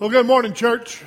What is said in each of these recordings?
Well, good morning, church.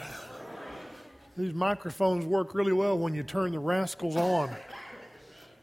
These microphones work really well when you turn the rascals on.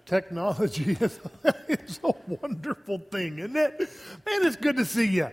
Technology is, is a wonderful thing, isn't it? Man, it's good to see you.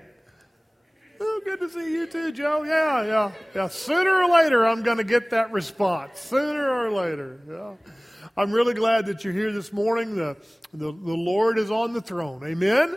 Oh, good to see you too, Joe. Yeah, yeah, yeah. Sooner or later, I'm going to get that response. Sooner or later. Yeah. I'm really glad that you're here this morning. The, the, the Lord is on the throne. Amen.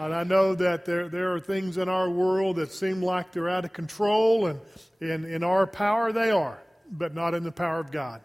And I know that there, there are things in our world that seem like they're out of control, and in, in our power they are, but not in the power of God.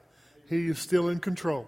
He is still in control,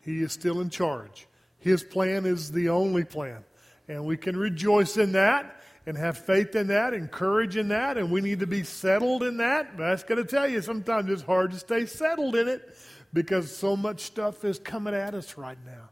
He is still in charge. His plan is the only plan. And we can rejoice in that and have faith in that, and courage in that, and we need to be settled in that. But that's going to tell you sometimes it's hard to stay settled in it because so much stuff is coming at us right now.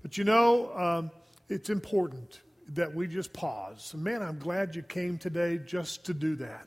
But you know, um, it's important that we just pause. Man, I'm glad you came today just to do that.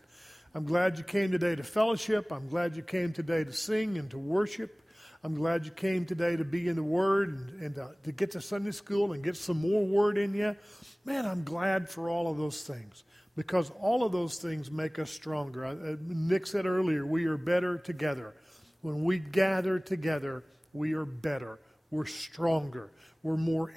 I'm glad you came today to fellowship. I'm glad you came today to sing and to worship. I'm glad you came today to be in the Word and, and to, to get to Sunday school and get some more Word in you. Man, I'm glad for all of those things because all of those things make us stronger. Uh, Nick said earlier, we are better together. When we gather together, we are better. We're stronger. We're more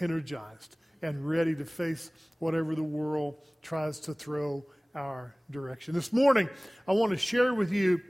energized and ready to face whatever the world tries to throw our direction. This morning, I want to share with you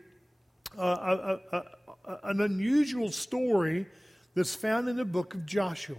uh, a, a, a, an unusual story that's found in the book of Joshua.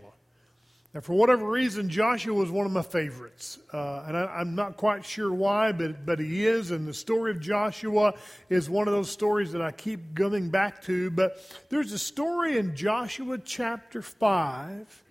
Now, for whatever reason, Joshua was one of my favorites. Uh, and I, am not quite sure why, but, but he is. And the story of Joshua is one of those stories that I keep coming back to. But there's a story in Joshua chapter 5,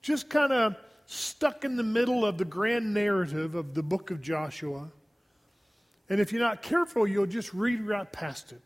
just kind of stuck in the middle of the grand narrative of the book of Joshua. And if you're not careful, you'll just read right past it.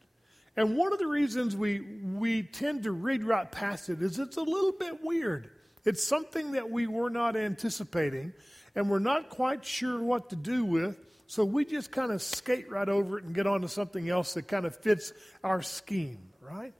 And one of the reasons we, we tend to read right past it is it's a little bit weird. It's something that we were not anticipating and we're not quite sure what to do with. So we just kind of skate right over it and get on to something else that kind of fits our scheme, right?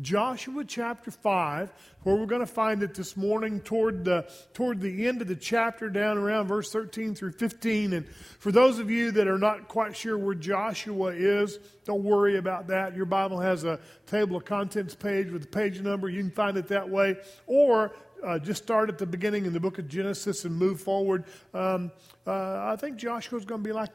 Joshua chapter 5, where we're going to find it this morning toward the, toward the end of the chapter, down around verse 13 through 15. And for those of you that are not quite sure where Joshua is, don't worry about that. Your Bible has a table of contents page with the page number. You can find it that way. Or uh, just start at the beginning in the book of Genesis and move forward. Um, uh, I think Joshua is going to be like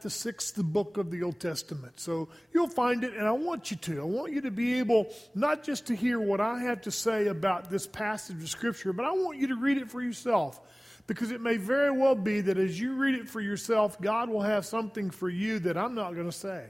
the sixth book of the Old Testament. So you'll find it, and I want you to. I want you to be able not just to hear what I have to say about this passage of Scripture, but I want you to read it for yourself. Because it may very well be that as you read it for yourself, God will have something for you that I'm not going to say.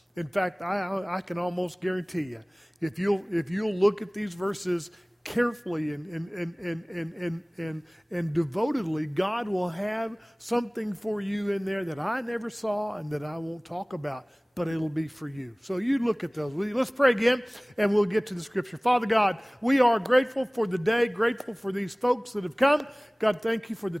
In fact, I, I can almost guarantee you, if you'll, if you'll look at these verses carefully and, and, and, and, and, and, and, and devotedly, God will have something for you in there that I never saw and that I won't talk about, but it'll be for you. So you look at those. Let's pray again and we'll get to the scripture. Father God, we are grateful for the day, grateful for these folks that have come. God, thank you for the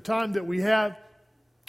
time that we have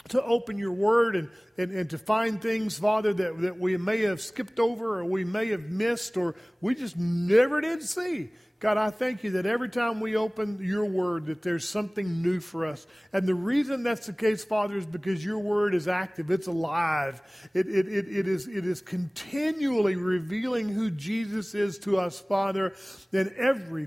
to open your word and, and, and to find things, Father, that, that we may have skipped over or we may have missed or we just never did see. God, I thank you that every time we open your word, that there's something new for us. And the reason that's the case, Father, is because your word is active, it's alive. It, it, it, it, is, it is continually revealing who Jesus is to us, Father, in every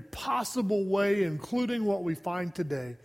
possible way, including what we find today.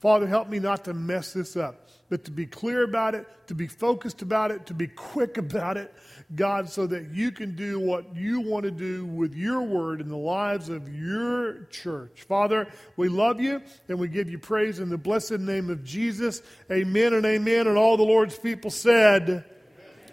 Father, help me not to mess this up, but to be clear about it, to be focused about it, to be quick about it. God, so that you can do what you want to do with your word in the lives of your church. Father, we love you and we give you praise in the blessed name of Jesus. Amen and amen. And all the Lord's people said,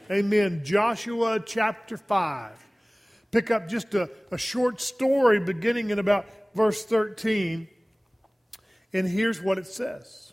Amen. amen. Joshua chapter 5. Pick up just a, a short story beginning in about verse 13. And here's what it says.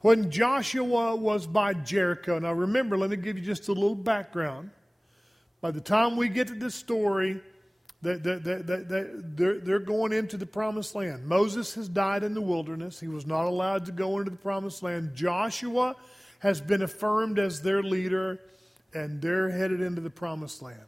When Joshua was by Jericho, now remember, let me give you just a little background. By the time we get to this story, they, they, they, they're, they're going into the promised land. Moses has died in the wilderness. He was not allowed to go into the promised land. Joshua has been affirmed as their leader, and they're headed into the promised land.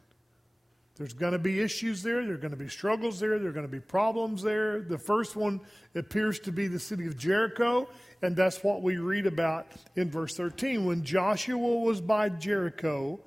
There's going to be issues there. There are going to be struggles there. There are going to be problems there. The first one appears to be the city of Jericho, and that's what we read about in verse 13. When Joshua was by Jericho,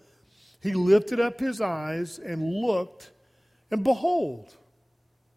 he lifted up his eyes and looked, and behold,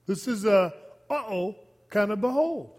this is a uh oh kind of behold.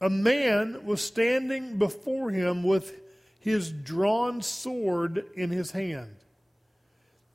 A man was standing before him with his drawn sword in his hand.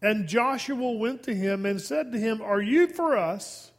And Joshua went to him and said to him, Are you for us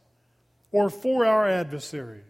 or for our adversaries?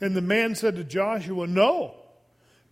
And the man said to Joshua, No,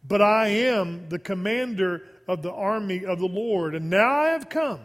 but I am the commander of the army of the Lord, and now I have come.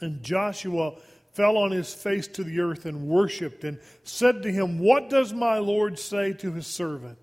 And Joshua fell on his face to the earth and worshipped and said to him, What does my Lord say to his servant?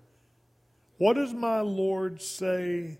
What does my Lord say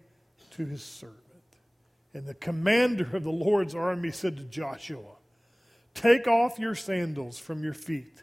to his servant? And the commander of the Lord's army said to Joshua, Take off your sandals from your feet,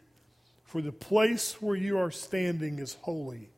for the place where you are standing is holy.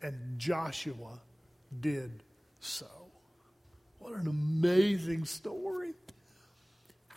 And Joshua did so. What an amazing story.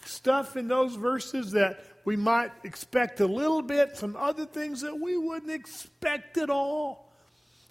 Stuff in those verses that we might expect a little bit, some other things that we wouldn't expect at all.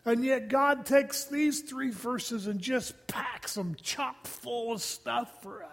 And yet, God takes these three verses and just packs them chock full of stuff for us.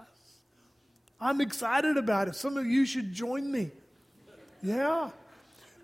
I'm excited about it. Some of you should join me. Yeah.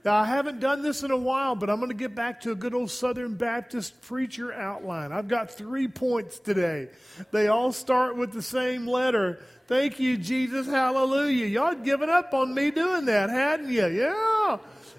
Now, I haven't done this in a while, but I'm going to get back to a good old Southern Baptist preacher outline. I've got three points today. They all start with the same letter. Thank you, Jesus. Hallelujah. Y'all had given up on me doing that, hadn't you? Yeah.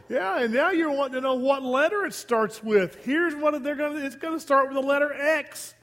Yeah, and now you're wanting to know what letter it starts with. Here's what they're going to, it's going to start with the letter X.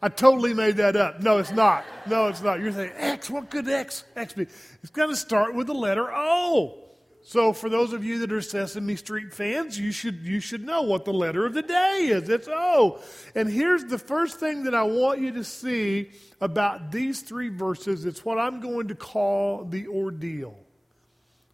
I totally made that up. No, it's not. No, it's not. You're saying, X, what could X, X be? It's going to start with the letter O. So for those of you that are Sesame Street fans, you should, you should know what the letter of the day is. It's O. And here's the first thing that I want you to see about these three verses. It's what I'm going to call the ordeal.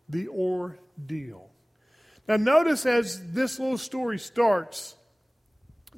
The ordeal. Now notice as this little story starts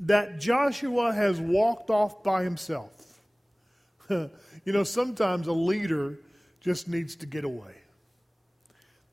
that Joshua has walked off by himself. you know, sometimes a leader just needs to get away.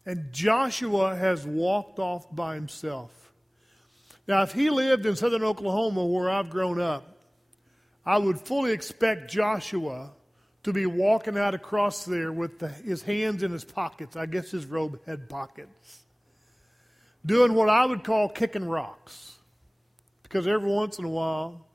And Joshua has walked off by himself. Now, if he lived in southern Oklahoma where I've grown up, I would fully expect Joshua to be walking out across there with the, his hands in his pockets. I guess his robe had pockets. Doing what I would call kicking rocks. Because every once in a while,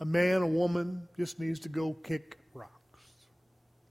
a man, a woman just needs to go kick rocks.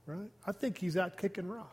Right? I think he's out kicking rocks.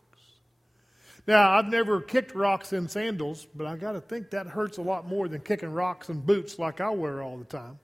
Now, I've never kicked rocks in sandals, but I got to think that hurts a lot more than kicking rocks in boots like I wear all the time.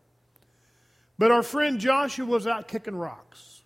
But our friend Joshua was out kicking rocks.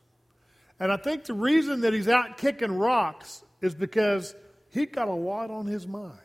And I think the reason that he's out kicking rocks is because he's got a lot on his mind.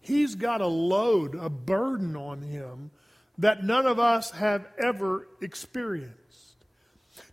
He's got a load, a burden on him that none of us have ever experienced.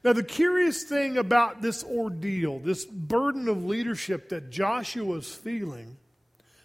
Now, the curious thing about this ordeal, this burden of leadership that Joshua's feeling,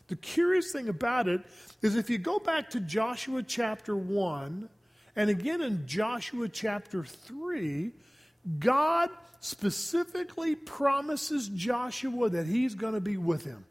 the curious thing about it is if you go back to Joshua chapter 1 and again in Joshua chapter 3, God specifically promises Joshua that he's going to be with him.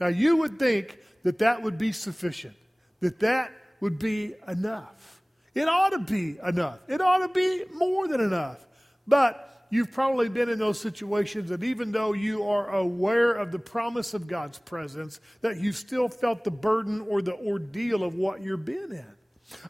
Now, you would think that that would be sufficient, that that would be enough. It ought to be enough. It ought to be more than enough. But you've probably been in those situations that even though you are aware of the promise of God's presence, that you still felt the burden or the ordeal of what you're being in.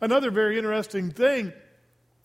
Another very interesting thing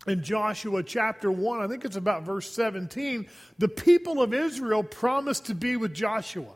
in Joshua chapter 1, I think it's about verse 17, the people of Israel promised to be with Joshua.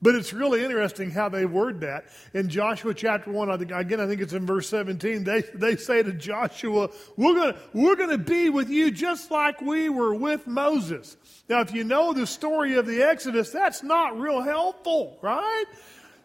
But it's really interesting how they word that. In Joshua chapter 1, I think, again, I think it's in verse 17, they, they say to Joshua, we're going we're to be with you just like we were with Moses. Now, if you know the story of the Exodus, that's not real helpful, right?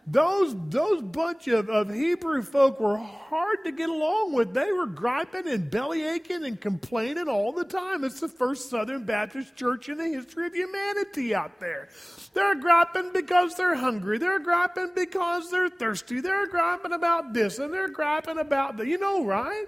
Those, those bunch of, of Hebrew folk were hard to get along with. They were griping and belly aching and complaining all the time. It's the first Southern Baptist church in the history of humanity out there. They're griping because they're hungry. They're griping because they're thirsty. They're griping about this and they're griping about that. You know, right?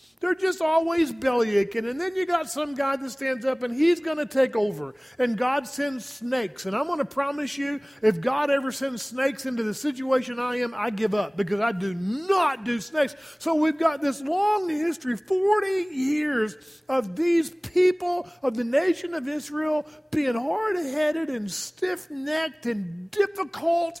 They're just always belly aching. And then you got some guy that stands up and he's going to take over. And God sends snakes. And I'm going to promise you, if God ever sends snakes into the situation I am, I give up because I do not do snakes. So we've got this long history 40 years of these people of the nation of Israel being hard headed and stiff necked and difficult,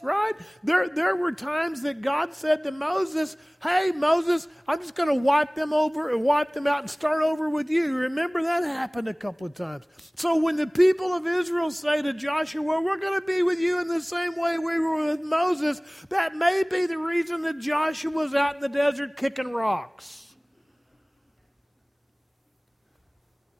right? There, there were times that God said to Moses, Hey, Moses, I'm just going to wipe them and wipe them out and start over with you. Remember that happened a couple of times. So when the people of Israel say to Joshua, Well, We're going to be with you in the same way we were with Moses, that may be the reason that Joshua was out in the desert kicking rocks.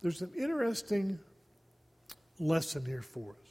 There's an interesting lesson here for us.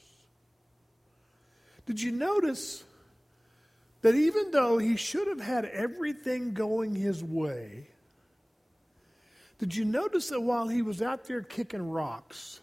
Did you notice that even though he should have had everything going his way, did you notice that while he was out there kicking rocks,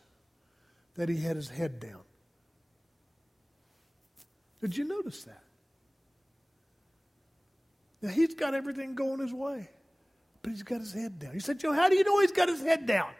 that he had his head down? Did you notice that? Now he's got everything going his way, but he's got his head down. You said, Joe, how do you know he's got his head down?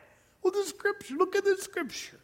Well, the scripture, look at the scripture.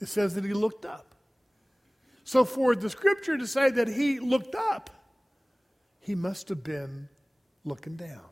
It says that he looked up. So, for the scripture to say that he looked up, he must have been looking down.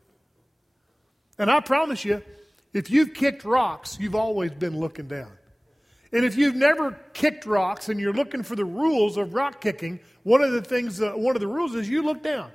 And I promise you, if you've kicked rocks, you've always been looking down. And if you've never kicked rocks and you're looking for the rules of rock kicking, one of the things, uh, one of the rules is you look down.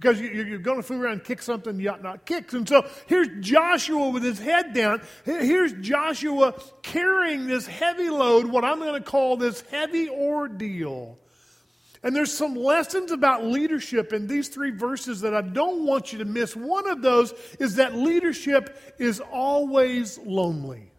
Because you, are going to fool around and kick something you ought not kick. And so here's Joshua with his head down. Here's Joshua carrying this heavy load, what I'm going to call this heavy ordeal. And there's some lessons about leadership in these three verses that I don't want you to miss. One of those is that leadership is always lonely.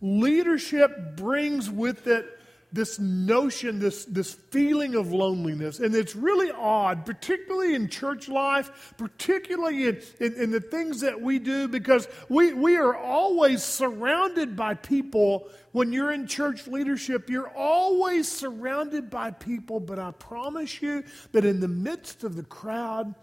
Leadership brings with it this notion, this, this feeling of loneliness. And it's really odd, particularly in church life, particularly in, in, in, the things that we do, because we, we are always surrounded by people. When you're in church leadership, you're always surrounded by people. But I promise you that in the midst of the crowd,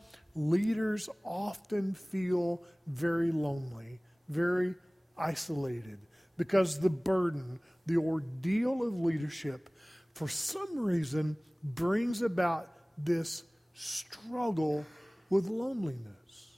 leaders often feel very lonely, very isolated, because the burden the ordeal of leadership, for some reason, brings about this struggle with loneliness,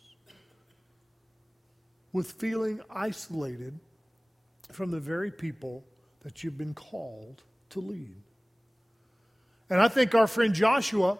with feeling isolated from the very people that you've been called to lead. And I think our friend Joshua,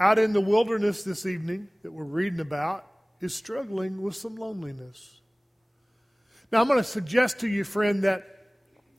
out in the wilderness this evening that we're reading about, is struggling with some loneliness. Now, I'm going to suggest to you, friend, that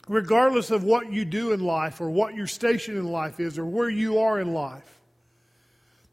regardless of what you do in life or what your station in life is or where you are in life,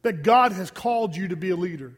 that God has called you to be a leader.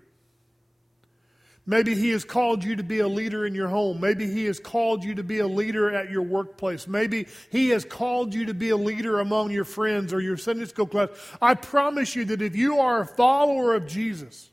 Maybe He has called you to be a leader in your home. Maybe He has called you to be a leader at your workplace. Maybe He has called you to be a leader among your friends or your Sunday school class. I promise you that if you are a follower of Jesus,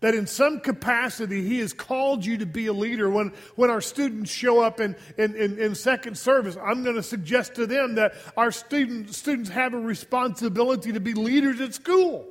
that in some capacity he has called you to be a leader. When, when our students show up in, in, in, in second service, I'm going to suggest to them that our student, students have a responsibility to be leaders at school.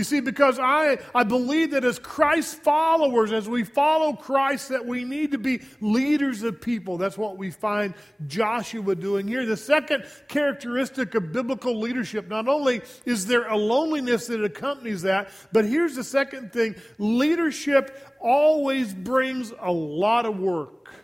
You see, because I, I believe that as Christ followers, as we follow Christ, that we need to be leaders of people. That's what we find Joshua doing here. The second characteristic of biblical leadership, not only is there a loneliness that accompanies that, but here's the second thing leadership always brings a lot of work.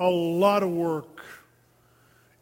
A lot of work.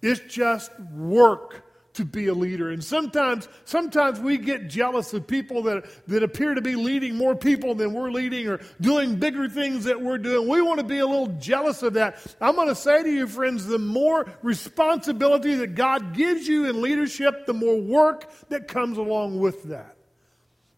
It's just work to be a leader. And sometimes, sometimes we get jealous of people that, that appear to be leading more people than we're leading or doing bigger things that we're doing. We want to be a little jealous of that. I'm going to say to you, friends, the more responsibility that God gives you in leadership, the more work that comes along with that.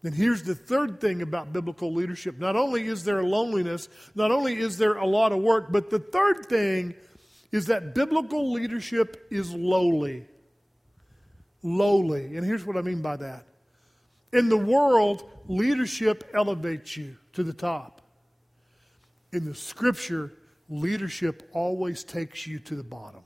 And here's the third thing about biblical leadership. Not only is there loneliness, not only is there a lot of work, but the third thing is that biblical leadership is lowly lowly. And here's what I mean by that in the world, leadership elevates you to the top. In the scripture, leadership always takes you to the bottom.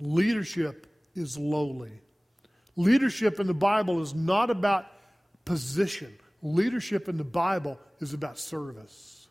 Leadership is lowly. Leadership in the Bible is not about position. leadership in the Bible is about service.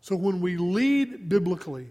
So when we lead biblically,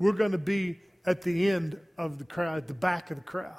we're going to be at the end of the crowd, at the back of the crowd.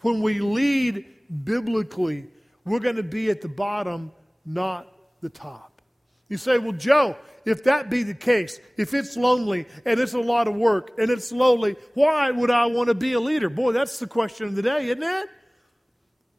When we lead biblically, we're going to be at the bottom, not the top. You say, well, Joe, if that be the case, if it's lonely and it's a lot of work and it's lonely, why would I want to be a leader? Boy, that's the question of the day, isn't it?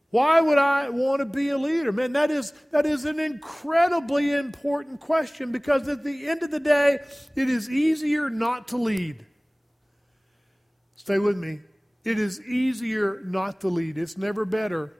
Why would I want to be a leader? Man, that is, that is an incredibly important question because at the end of the day, it is easier not to lead. Stay with me. It is easier not to lead. It's never better,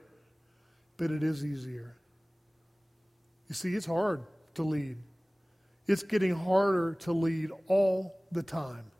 but it is easier. You see, it's hard to lead. It's getting harder to lead all the time.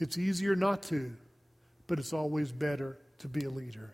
It's easier not to, but it's always better to be a leader.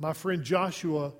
My friend Joshua,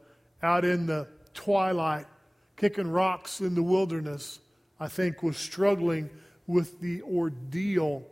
out in the twilight, kicking rocks in the wilderness, I think was struggling with the ordeal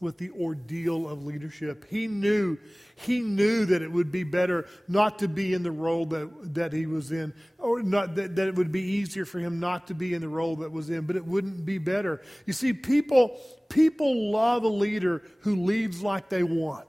with the ordeal of leadership. He knew, he knew that it would be better not to be in the role that, that he was in, or not that, that it would be easier for him not to be in the role that was in, but it wouldn't be better. You see, people, people love a leader who leads like they want.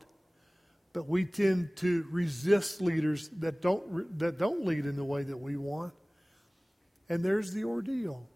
But we tend to resist leaders that don't, that don't lead in the way that we want. And there's the ordeal.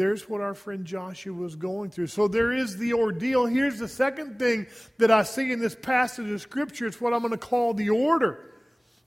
There's what our friend Joshua was going through. So there is the ordeal. Here's the second thing that I see in this passage of Scripture. It's what I'm going to call the order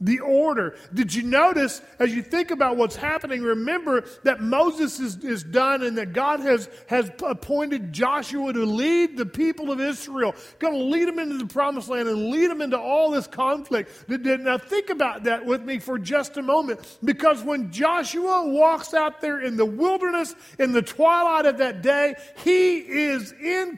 the order. Did you notice as you think about what's happening? Remember that Moses is, is done and that God has, has appointed Joshua to lead the people of Israel, going to lead them into the promised land and lead them into all this conflict. Now, think about that with me for just a moment because when Joshua walks out there in the wilderness in the twilight of that day, he is in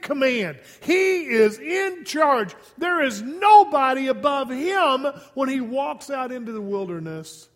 command, he is in charge. There is nobody above him when he walks out out into the wilderness.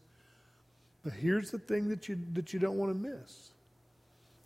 But here's the thing that you, that you don't want to miss.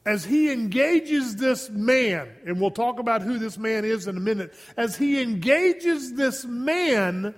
As he engages this man, and we'll talk about who this man is in a minute, as he engages this man,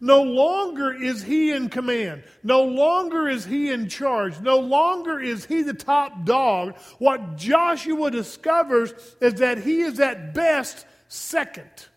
no longer is he in command. No longer is he in charge. No longer is he the top dog. What Joshua discovers is that he is at best second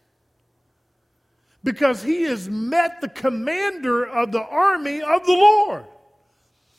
because he has met the commander of the army of the Lord.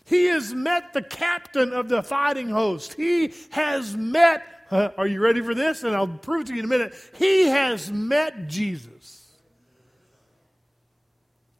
He has met the captain of the fighting host. He has met, uh, are you ready for this? And I'll prove to you in a minute. He has met Jesus.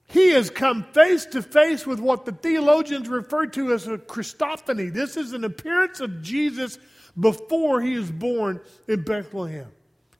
He has come face to face with what the theologians refer to as a Christophany. This is an appearance of Jesus before he is born in Bethlehem.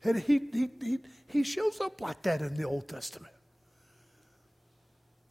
And he, he, he, he shows up like that in the Old Testament.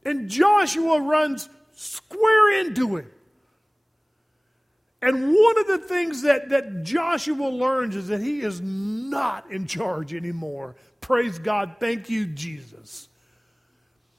And Joshua runs square into him. And one of the things that, that Joshua learns is that he is not in charge anymore. Praise God. Thank you, Jesus.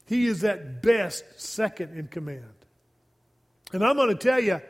He is at best second in command. And I'm going to tell you,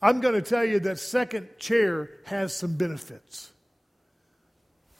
I'm going to tell you that second chair has some benefits.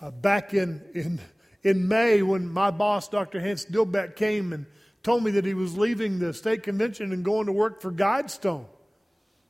Uh, back in, in in May when my boss, Dr. Hance Dilbeck, came and told me that he was leaving the state convention and going to work for Guidestone.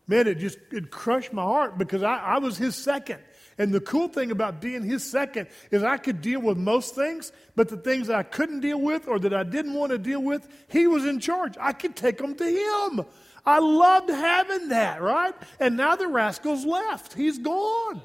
Man, it just it crushed my heart because I, I was his second. And the cool thing about being his second is I could deal with most things, but the things that I couldn't deal with or that I didn't want to deal with, he was in charge. I could take them to him. I loved having that, right? And now the rascal's left. He's gone.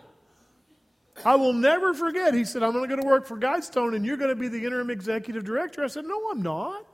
I will never forget. He said, I'm going to go to work for Guidestone and you're going to be the interim executive director. I said, No, I'm not.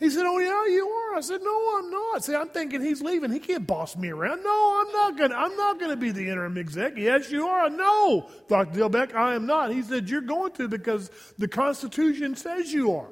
He said, Oh, yeah, you are. I said, No, I'm not. See, I'm thinking he's leaving. He can't boss me around. No, I'm not going to. I'm not going to be the interim exec. Yes, you are. No, Dr. Dilbeck, I am not. He said, You're going to because the Constitution says you are.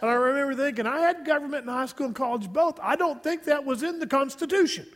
And I remember thinking, I had government in high school and college both. I don't think that was in the Constitution.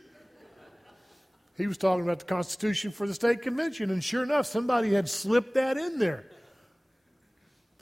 He was talking about the Constitution for the state convention, and sure enough, somebody had slipped that in there.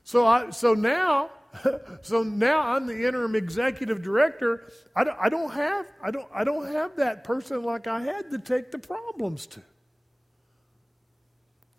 So, I, so now, so now I'm the interim executive director. I don't, I don't have, I don't, I don't have that person like I had to take the problems to.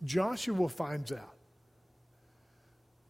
Joshua finds out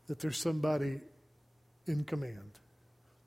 that there's somebody in command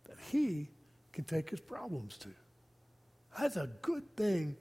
that he can take his problems to. That's a good thing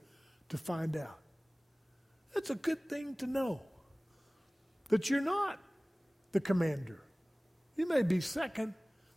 to find out. That's a good thing to know that you're not the commander. You may be second,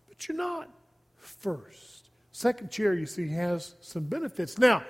but you're not first. Second chair, you see, has some benefits. Now,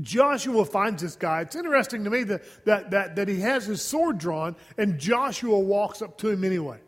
Joshua finds this guy. It's interesting to me that, that, that, that he has his sword drawn and Joshua walks up to him anyway.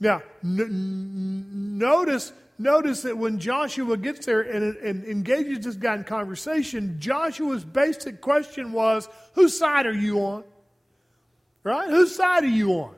Now, n- notice, notice that when Joshua gets there and, and engages this guy in conversation, Joshua's basic question was, Whose side are you on? Right? Whose side are you on?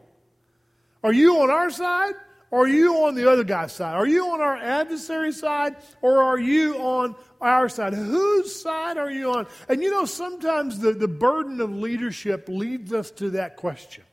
Are you on our side or are you on the other guy's side? Are you on our adversary side or are you on our side? Whose side are you on? And you know, sometimes the, the burden of leadership leads us to that question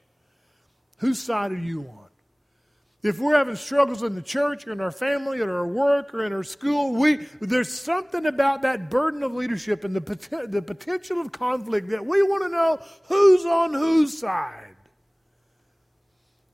Whose side are you on? If we're having struggles in the church or in our family or our work or in our school, we, there's something about that burden of leadership and the, the potential of conflict that we want to know who's on whose side.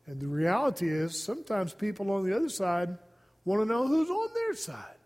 And the reality is, sometimes people on the other side want to know who's on their side.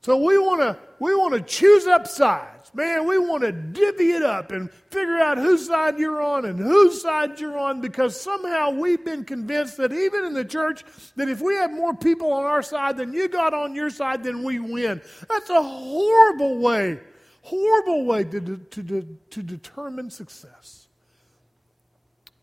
So we want to we want to choose up sides. Man, we want to divvy it up and figure out whose side you're on and whose side you're on because somehow we've been convinced that even in the church that if we have more people on our side than you got on your side then we win. That's a horrible way, horrible way to, to, to, to determine success.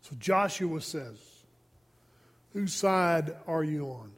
So Joshua says, Whose side are you on?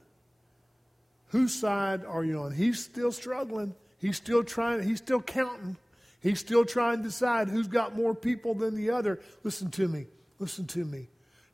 Whose side are you on? He's still struggling. He's still trying, he's still counting. He's still trying to decide who's got more people than the other. Listen to me. Listen to me.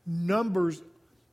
Numbers,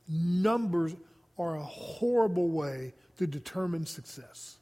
numbers are a horrible way to determine success.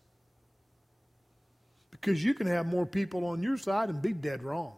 Because you can have more people on your side and be dead wrong.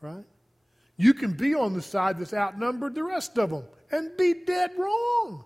Right? You can be on the side that's outnumbered the rest of them and be dead wrong.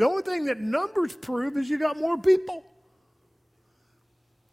The only thing that numbers prove is you got more people.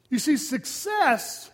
You see, success,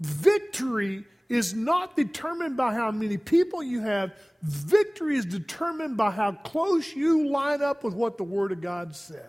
victory, is not determined by how many people you have. Victory is determined by how close you line up with what the Word of God says.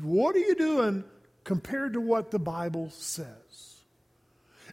What are you doing compared to what the Bible says?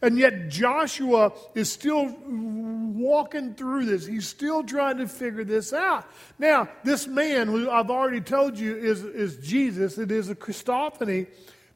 And yet Joshua is still walking through this. He's still trying to figure this out. Now, this man who I've already told you is, is Jesus, it is a Christophany.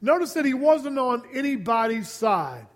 Notice that he wasn't on anybody's side.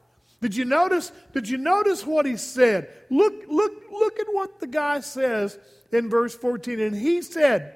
Did you notice? Did you notice what he said? Look, look, look at what the guy says in verse 14. And he said,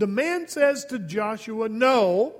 the man says to Joshua, No,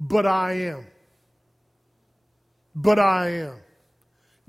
but I am. But I am.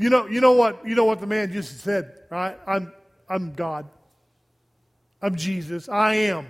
You know, you know what, you know what the man just said, right? I'm, I'm God. I'm Jesus. I am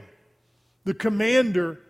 the commander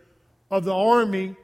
of the army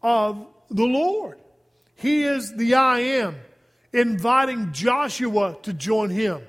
of the Lord. He is the I am, inviting Joshua to join him.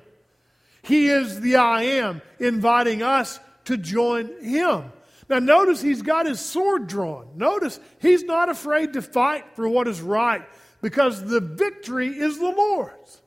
He is the I am, inviting us to join him. Now, notice he's got his sword drawn. Notice he's not afraid to fight for what is right because the victory is the Lord's.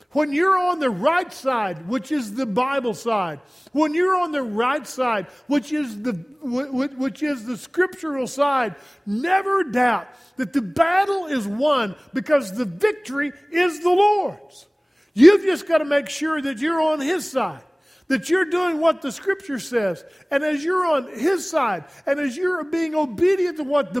When you're on the right side, which is the Bible side, when you're on the right side, which is the, which is the scriptural side, never doubt that the battle is won because the victory is the Lord's. You've just got to make sure that you're on His side that you're doing what the scripture says. And as you're on his side, and as you're being obedient to what the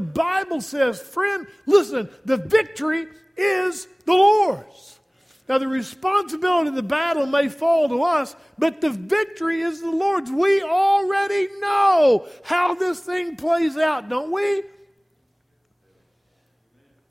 Bible says, friend, listen, the victory is the Lord's. Now, the responsibility of the battle may fall to us, but the victory is the Lord's. We already know how this thing plays out, don't we?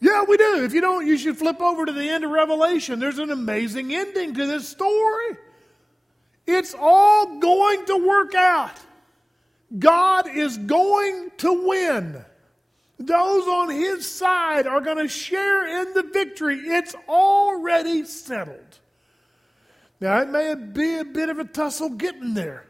Yeah, we do. If you don't, you should flip over to the end of Revelation. There's an amazing ending to this story. It's all going to work out. God is going to win. Those on his side are going to share in the victory. It's already settled. Now, it may be a bit of a tussle getting there,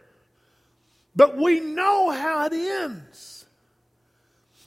but we know how it ends.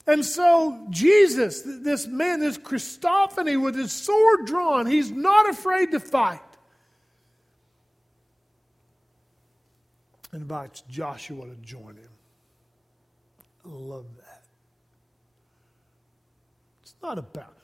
And so, Jesus, this man, this Christophany with his sword drawn, he's not afraid to fight. Invites Joshua to join him. I love that. It's not about,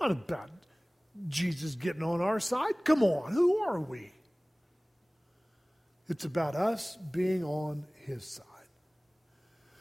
not about Jesus getting on our side. Come on, who are we? It's about us being on his side.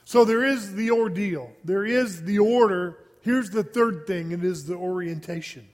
So there is the ordeal, there is the order. Here's the third thing it is the orientation.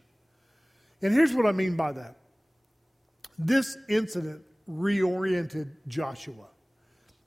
And here's what I mean by that this incident reoriented Joshua.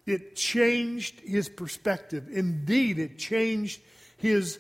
It changed his perspective. Indeed, it changed his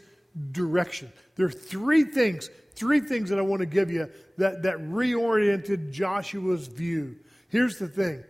direction. There are three things, three things that I want to give you that, that reoriented Joshua's view. Here's the thing.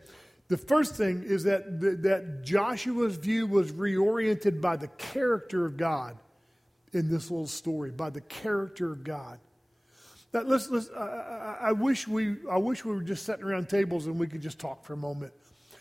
The first thing is that, that Joshua's view was reoriented by the character of God in this little story, by the character of God. That, let's, let's, I, I, wish we, I wish we were just sitting around tables and we could just talk for a moment.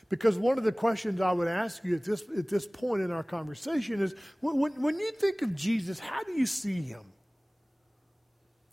Because one of the questions I would ask you at this, at this point in our conversation is when, when you think of Jesus, how do you see him?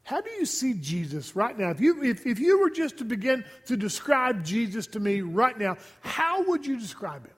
How do you see Jesus right now? If you, if, if you were just to begin to describe Jesus to me right now, how would you describe him?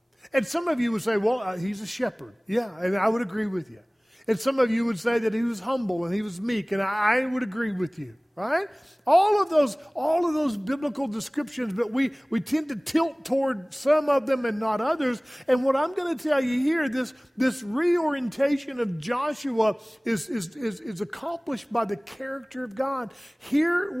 And some of you would say, well, uh, he's a shepherd. Yeah, and I would agree with you. And some of you would say that he was humble and he was meek, and I would agree with you, right? All of those, all of those biblical descriptions, but we, we tend to tilt toward some of them and not others. And what I'm going to tell you here, this, this reorientation of Joshua is, is, is, is accomplished by the character of God. Here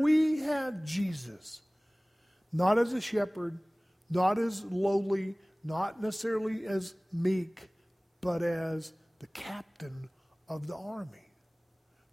we have Jesus, not as a shepherd, not as lowly, not necessarily as meek, but as the captain of the army,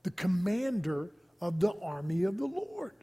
the commander of the army of the Lord.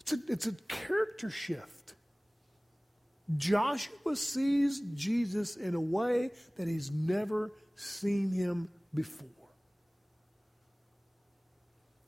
It's a, it's a character shift. Joshua sees Jesus in a way that he's never seen him before.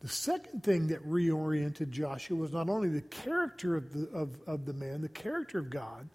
The second thing that reoriented Joshua was not only the character of the, of, of the man, the character of God,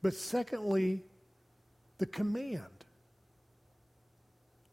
but secondly, the command.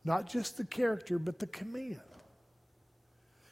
Not just the character, but the command.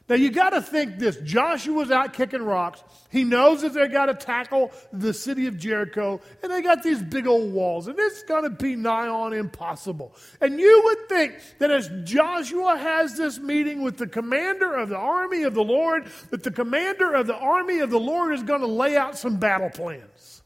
Now you got to think this. Joshua's out kicking rocks. He knows that they got to tackle the city of Jericho, and they got these big old walls, and it's going to be nigh on impossible. And you would think that as Joshua has this meeting with the commander of the army of the Lord, that the commander of the army of the Lord is going to lay out some battle plans.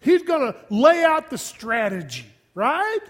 He's going to lay out the strategy, right?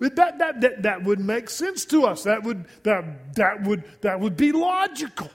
That, that, that, that would make sense to us. That would, that, that, would, that would be logical.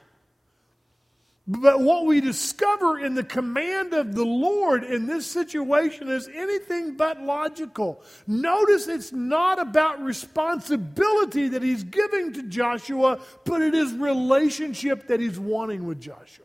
But what we discover in the command of the Lord in this situation is anything but logical. Notice it's not about responsibility that he's giving to Joshua, but it is relationship that he's wanting with Joshua.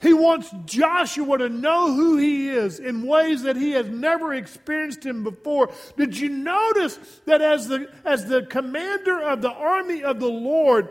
He wants Joshua to know who he is in ways that he has never experienced him before. Did you notice that as the, as the commander of the army of the Lord,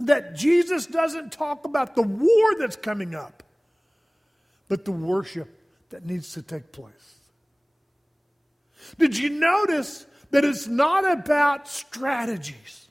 that Jesus doesn't talk about the war that's coming up, but the worship that needs to take place? Did you notice that it's not about strategies,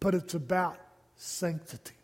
but it's about sanctity?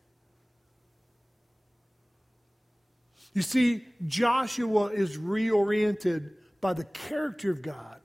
You see, Joshua is reoriented by the character of God,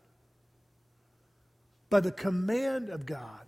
by the command of God.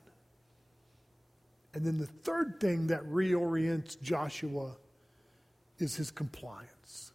And then the third thing that reorients Joshua is his compliance.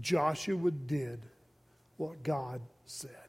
Joshua did what God said.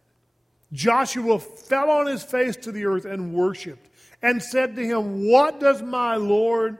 Joshua fell on his face to the earth and worshiped and said to him, What does my Lord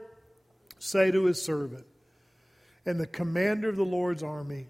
say to his servant? And the commander of the Lord's army,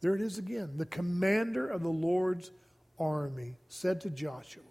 there it is again, the commander of the Lord's army said to Joshua,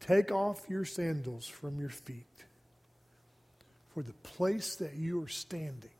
Take off your sandals from your feet, for the place that you are standing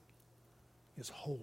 is holy.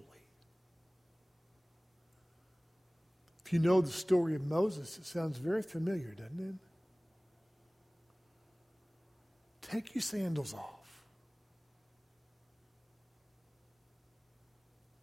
If you know the story of Moses, it sounds very familiar, doesn't it? Take your sandals off.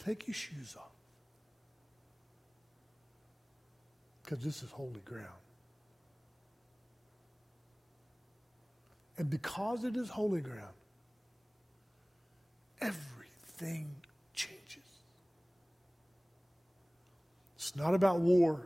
Take your shoes off. Because this is holy ground. And because it is holy ground, everything changes. It's not about war,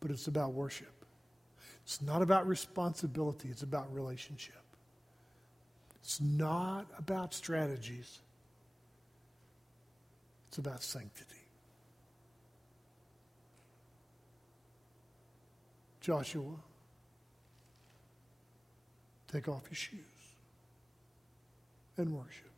but it's about worship. It's not about responsibility, it's about relationship. It's not about strategies, it's about sanctity. Joshua, take off your shoes and worship.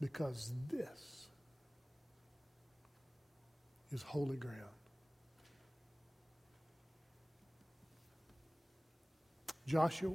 Because this is holy ground. Joshua,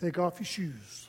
take off your shoes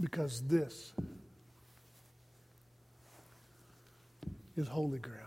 because this is holy ground.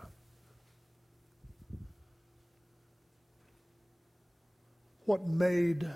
What made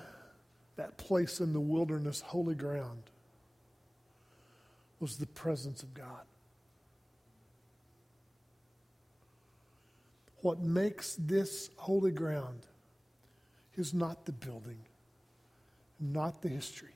that place in the wilderness holy ground was the presence of God. What makes this holy ground is not the building, not the history,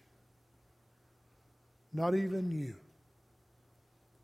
not even you,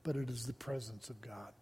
but it is the presence of God.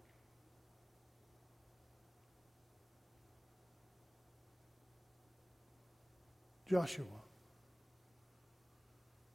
Joshua,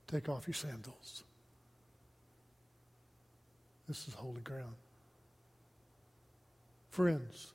take off your sandals. This is holy ground. Friends,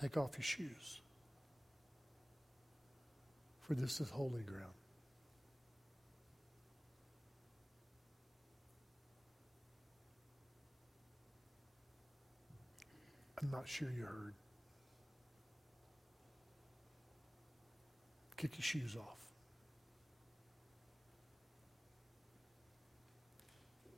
Take off your shoes, for this is holy ground. I'm not sure you heard. Kick your shoes off.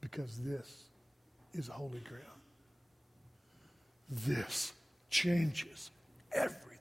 Because this is holy ground. This changes everything.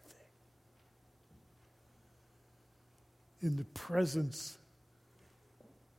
In the presence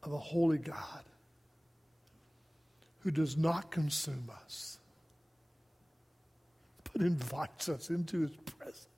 of a holy God who does not consume us, but invites us into his presence.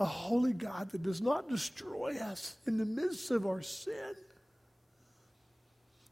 A holy God that does not destroy us in the midst of our sin,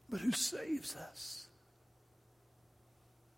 but who saves us.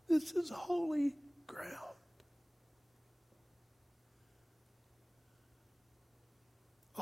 This is holy ground.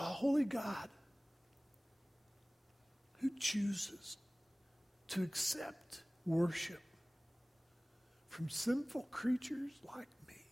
A holy God who chooses to accept worship from sinful creatures like me.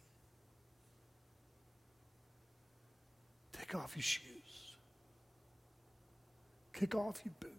Take off your shoes. Kick off your boots.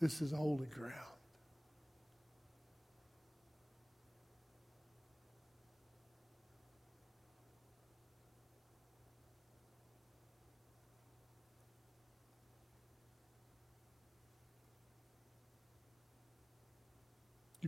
This is holy ground.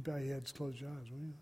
Bow your heads, close your eyes, will you?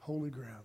Holy ground.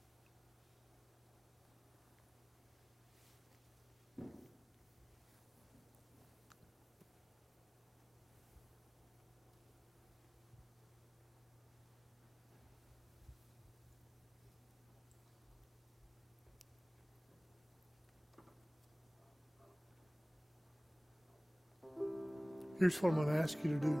Here's what I'm going to ask you to do.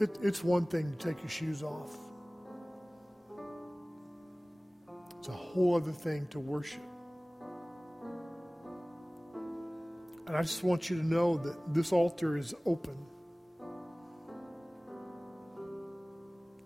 It, it's one thing to take your shoes off, it's a whole other thing to worship. And I just want you to know that this altar is open.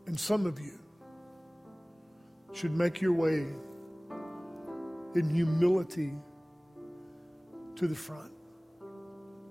And some of you should make your way in humility to the front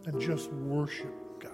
and just worship God.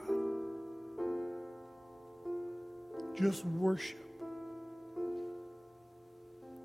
Just worship.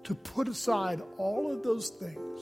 To put aside all of those things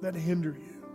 that hinder you,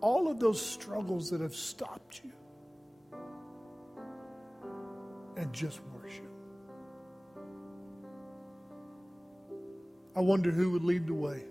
all of those struggles that have stopped you, and just worship. I wonder who would lead the way.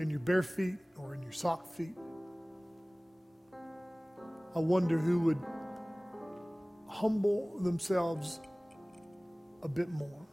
In your bare feet or in your sock feet. I wonder who would humble themselves a bit more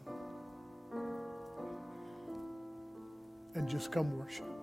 and just come worship.